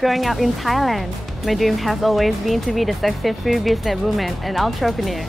Growing up in Thailand, my dream has always been to be the successful businesswoman and entrepreneur.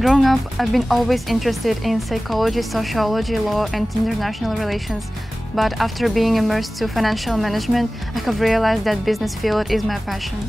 Growing up, I've been always interested in psychology, sociology, law and international relations. But after being immersed to financial management, I have realized that business field is my passion.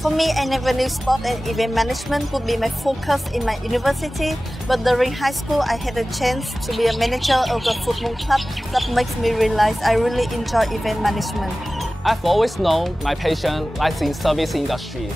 For me, I never knew sport and event management would be my focus in my university, but during high school, I had a chance to be a manager of a football club that makes me realize I really enjoy event management. I've always known my passion lies in service industry.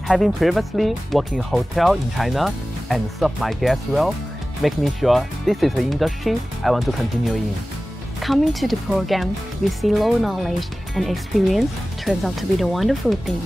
Having previously worked in a hotel in China and served my guests well, make me sure this is the industry I want to continue in. Coming to the program with low knowledge and experience turns out to be the wonderful thing.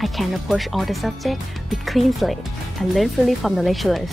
I can approach all the subjects with clean slate and learn freely from the lecturers.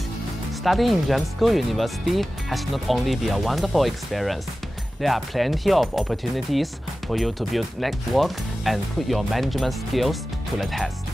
Studying in James Cook University has not only been a wonderful experience, there are plenty of opportunities for you to build network and put your management skills to the test.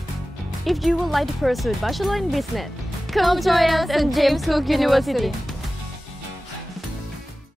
If you would like to pursue Bachelor in Business, come join us at James Cook University.